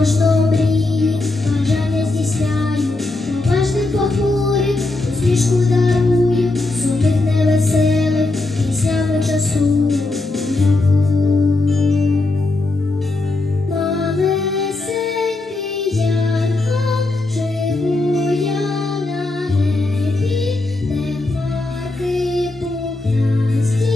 Кожного мрії бажання здійсняю, поважних похмурих усмішку даю.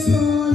Jesus.